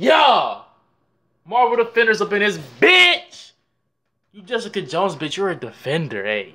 Yeah! Marvel Defenders up in this bitch! You Jessica Jones, bitch, you're a defender, hey.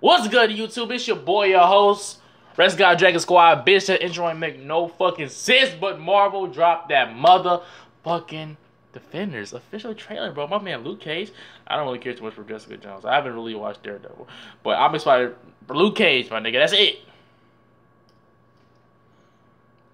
What's good, YouTube? It's your boy, your host, Rex Gawd Dragon Squad, bitch. That intro ain't make no fucking sense, but Marvel dropped that motherfucking Defenders official trailer, bro. My man Luke Cage. I don't really care too much for Jessica Jones. I haven't really watched Daredevil, but I'm excited for Luke Cage, my nigga. That's it.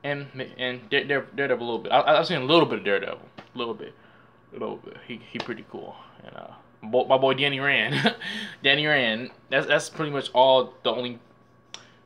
And and Dare, Daredevil a little bit. I, I've seen a little bit of Daredevil, a little bit, a little bit. He he pretty cool. And uh, my boy Danny Rand, Danny Rand. That's that's pretty much all the only.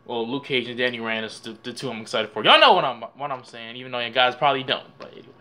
Well, Luke Cage and Danny Rand is the, the two I'm excited for. Y'all know what I'm what I'm saying, even though you guys probably don't. But anyway.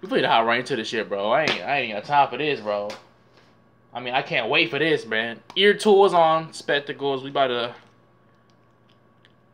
We played hot right into the shit, bro. I ain't, I ain't got time for this, bro. I mean, I can't wait for this, man. Ear tools on, spectacles. We about to,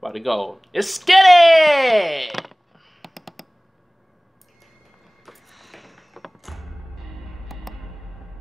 about to go. Let's get it!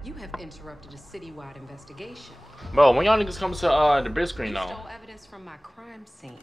You have interrupted a citywide investigation. Bro, when y'all niggas come to uh the big screen you though? stole evidence from my crime scene.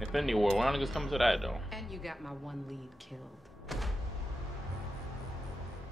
Infinity War. When y'all niggas come to that though? And you got my one lead killed.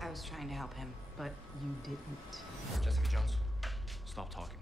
I was trying to help him, but you didn't. Jessica Jones, stop talking.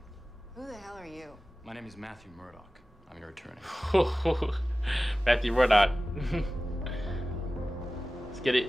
Who the hell are you? My name is Matthew Murdock. I'm your attorney. Matthew not. Let's get it.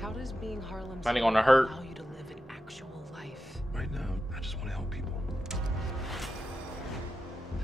How does being Harlem's Might ain't gonna hurt. allow you to live an actual life? Right now, I just want to help people. I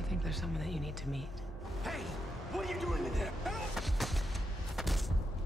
think there's someone that you need to meet. Hey, what are you doing in there?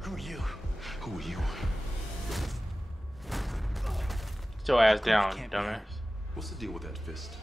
Who are you? Who are you? Sit your ass down, Can't dumbass. What's the deal with that fist?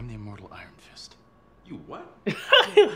I'm the immortal Iron Fist. You what? We're on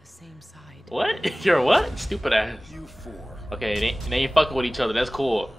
the same side. What? You're what? Stupid ass. You four, Okay, they, they ain't fucking with each other. That's cool.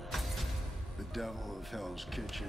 the devil of Hell's Kitchen,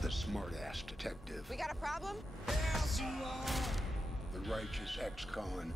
the smart-ass detective, We got a problem? the righteous ex-con,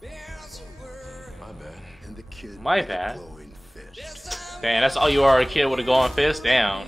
My bad. and the kid My bad. glowing fist. Damn, that's all you are, a kid with a going fist? Damn.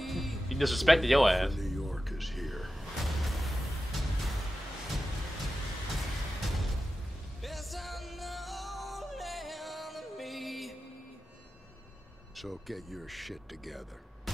You disrespected your ass. So get your shit together. The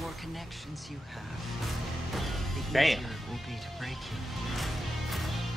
more connections you have, the Damn. easier it will be to break you.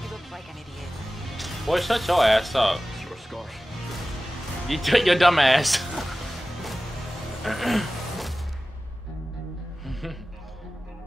You look like an idiot. Boy, shut your ass up. Your scarf. You took your dumb ass.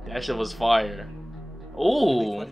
that shit was fire. Ooh.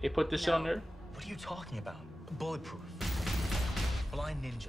They put this shit on there? What are you talking about? Bulletproof. Blind ninja.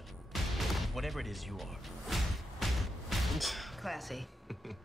Whatever it is you are. Classy.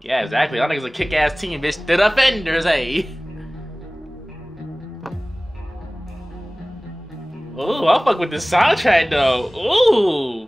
Yeah, exactly. That nigga's a kick-ass team, bitch. The Defenders, hey. Ooh, I'll fuck with the soundtrack though. Ooh.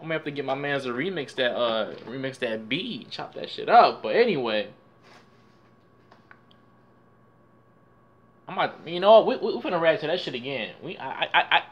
I'm gonna have to get my man's to remix that uh remix that beat, chop that shit up. But anyway. I'm not you know what, we we finna react to that shit again. We I I I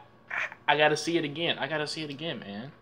I, gotta see it again. I gotta see it again, man.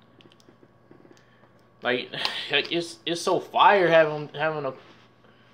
Like, like it's it's so fire having having a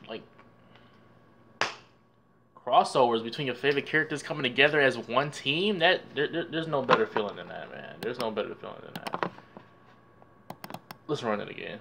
like crossovers between your favorite characters coming together as one team. That there, there- there's no better feeling than that, man. There's no better feeling than that. Let's run it again.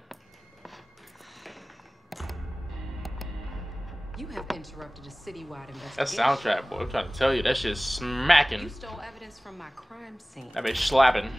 Interrupted a citywide investigation. That soundtrack, boy. I'm trying to tell you, that shit's smacking. You smacking. stole evidence from my crime scene. That bitch slapping.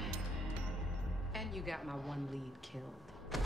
And you got my one lead killed.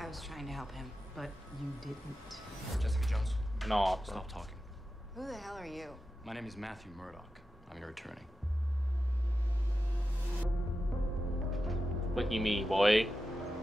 I was trying to help him, but you didn't. Jessica Jones, No, bro. stop talking. Who the hell are you? My name is Matthew Murdock. I'm your attorney. What you mean, boy?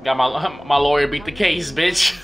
Got my my lawyer beat the case, bitch.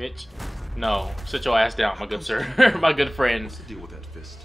Bitch. No. Sit your ass down, my good sir. my good friend. Deal with that fist?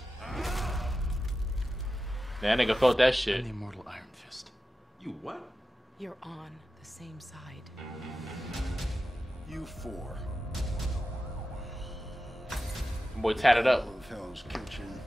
That nigga felt that I'm shit. the immortal Iron Fist. You what? You're on the same side. You four, Boy tatted up. Of Hell's Kitchen.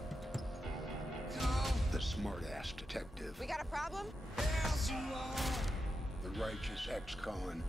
The smart-ass detective. We got a problem? The righteous ex-con.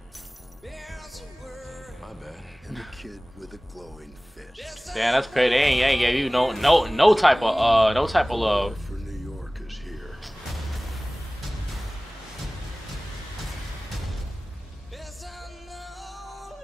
My bad. And the kid with a glowing fist. Damn, that's crazy. They ain't, they ain't gave you no no no type of uh no type of love. For New York is here.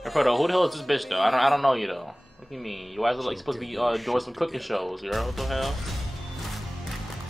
Frodo, who the hell is this bitch though? I don't I don't know you though. What do you mean? You guys look like supposed to be uh, doing some cooking shows, girl. What the hell?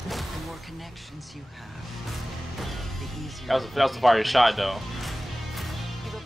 The more connections you have, the easier. That was that was will the be fire shot though.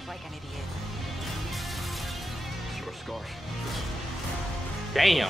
You look like an idiot. Your scarf. Damn.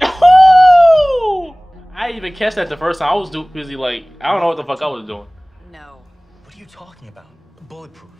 I didn't even catch that the first time. I was too busy like I don't know what the fuck I was doing. No. What are you talking about? Bulletproof.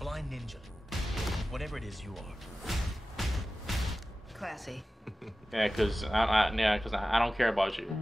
Blind ninja. Whatever it is you are. Classy. Yeah, cause I, I yeah, cause I, I don't care about you.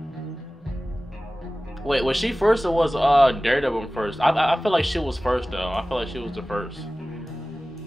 Wait, was she first or was uh Daredevil first? I I feel like she was first though. I feel like she was the first.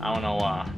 I don't know why.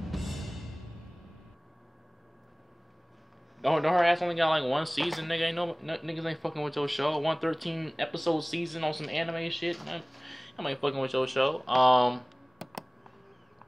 Don't, don't her ass only got like one season, nigga. Ain't no, no niggas ain't fucking with your show. One thirteen episode season on some anime shit. I ain't fucking with your show. Um,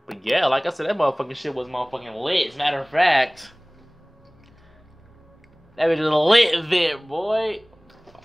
but yeah, like I said, that motherfucking shit was motherfucking lit. As a matter of fact, that was just lit vid, boy.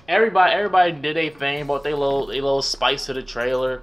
Everybody, everybody did a thing, brought they little, they little spice to the trailer.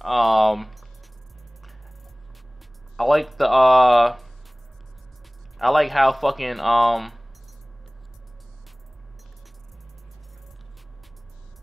Um, I like the uh, I like how fucking um,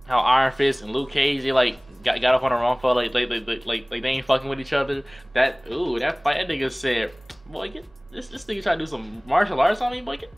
how Iron Fist and Luke Cage they like got got up on the wrong foot, like like like like, like, they ain't fucking with each other. That ooh, that fight, that nigga said, boy, get this this nigga trying to do some martial arts on me, boy, get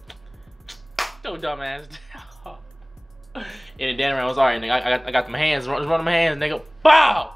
no dumbass. and then Dan Rand was alright, nigga. I, I got I got my hands, run, run my hands, nigga. Bow,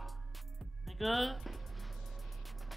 nigga.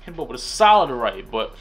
Hit him with a solid right, but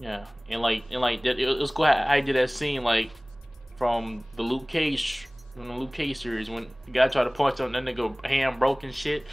yeah, and like and like that, it was cool how he did that scene like from the Luke Cage from the Luke Cage series when the guy tried to punch him, that nigga hand broke and shit.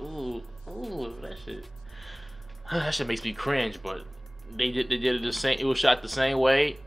Ooh, ooh, that shit. That shit makes me cringe, but they did they did it the same. It was shot the same way,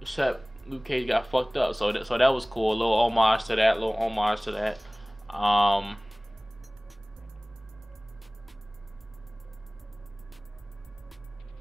except Luke Cage got fucked up. So that so that was cool. A little homage to that. A little homage to that. Um.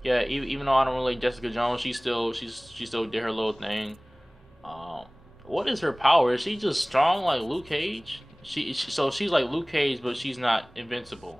Yeah, even, even though I don't really like Jessica Jones, she still she's she still did her little thing. Um, what is her power? Is she just strong like Luke Cage? She, she so she's like Luke Cage, but she's not invincible.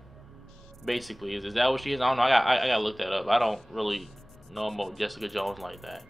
Basically, is is that what she is? I don't know. I got I, I got to look that up. I don't really know about Jessica Jones like that.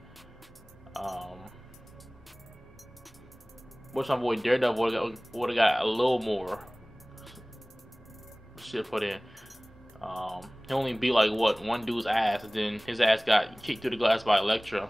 Um, what's my boy Daredevil would have got, got a little more shit put in. Um, he only beat like what one dude's ass, and then his ass got kicked through the glass by Elektra.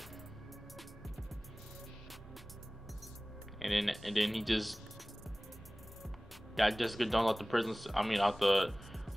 and then and then he just got Jessica Jones out the prison. I mean, out the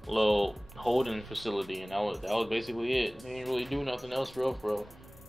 little holding facility, and that was that was basically it. He didn't really do nothing else, real, real.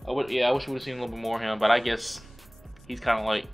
I would, yeah, I wish we would have seen a little bit more of him, but I guess he's kind of like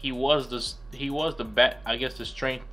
he was the he was the back, I guess the strength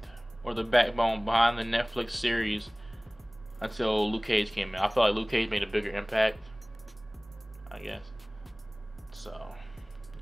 or the backbone behind the Netflix series until Luke Cage came in. I feel like Luke Cage made a bigger impact. I guess. So.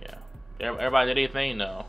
Yeah. Everybody did their thing though.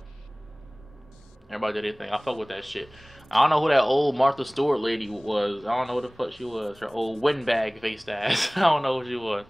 Everybody did their thing. I fuck with that shit. I don't know who that old Martha Stewart lady was. I don't know who the fuck she was. Her old windbag faced ass. I don't know who she was.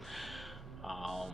Um,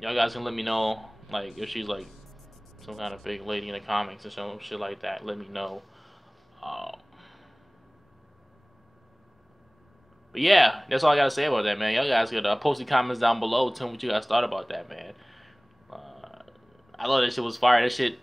y'all guys can let me know, like, if she's like some kind of big lady in the comics or some shit like that. Let me know. Um, but yeah, that's all I gotta say about that, man. Y'all guys gotta post the comments down below. Tell me what you guys thought about that, man. I love that shit was fire. That shit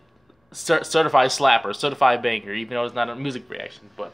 cert- certified slapper, certified banger, even though it's not a music reaction. But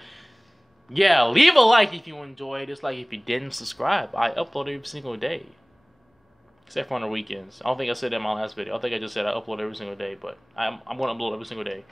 yeah, leave a like if you enjoyed. Just like if you didn't subscribe, I upload every single day, except for on the weekends. I don't think I said that in my last video. I think I just said I upload every single day, but I'm I'm gonna upload every single day.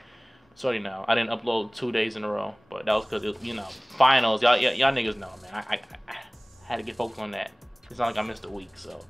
Sorry now, I didn't upload two days in a row, but that was because you know finals. Y'all, y'all, niggas know, man. I, I, I had to get focused on that. It's not like I missed a week, so.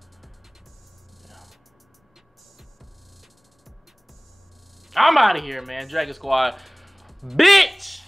I'm out of here, man. Dragon Squad. Bitch!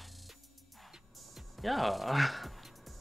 Yeah.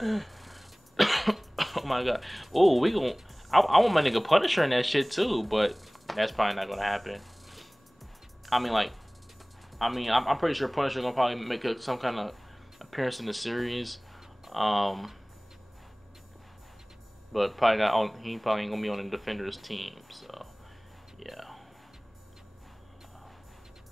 oh my god. Oh, we gon' I, I want my nigga Punisher in that shit too, but that's probably not gonna happen. I mean, like, I mean, I'm, I'm pretty sure Punisher gonna probably make a, some kind of appearance in the series. Um, but probably not on. He probably ain't gonna be on the Defenders team. So, yeah.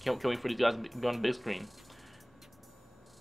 Can't, can't wait for these guys to be on the big screen.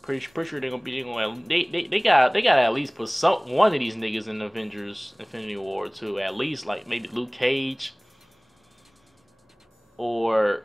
Pretty, pretty sure they're gonna be. They're gonna, they, they, they got they got to at least put some one of these niggas in Avengers Infinity War too. At least like maybe Luke Cage or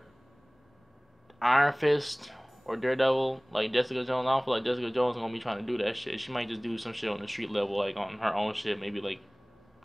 Iron Fist or Daredevil, like Jessica Jones. I don't feel like Jessica Jones is gonna be trying to do that shit. She might just do some shit on the street level, like on her own shit. Maybe like,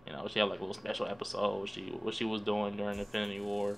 you know, she had like a little special episode. She what she was doing during Infinity War,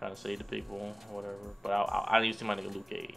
trying to save the people, whatever. But I I, I need to see my nigga Luke Cage.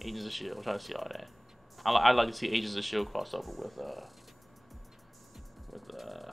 And Agents of Shield. I'm trying to see all that. I I like to see Agents of Shield crossover with uh with uh.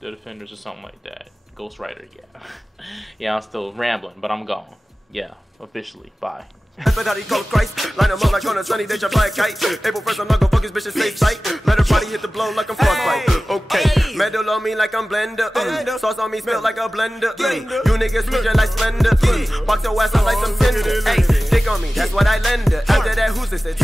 the Defenders or something like that. Ghost Rider, yeah. yeah, I'm still rambling, but I'm gone. Yeah, officially. Bye. But how he call Christ, line him up like on a sunny day, jump like a kite. April 1st, I'm not gonna fuck his bitch and stay tight. Let her body hit the blow like I'm frostbite. Okay, metal on me like I'm blender. Mm. Sauce on me smell like a blender. Mm. You niggas just like splendor. Mm. Box your ass out like some tender. Hey, dick on me, that's what I lend her. After that, who's this? Take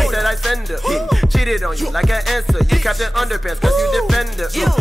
that I send her. Cheated on you like an answer. You captain underpants cause you defender. Mm.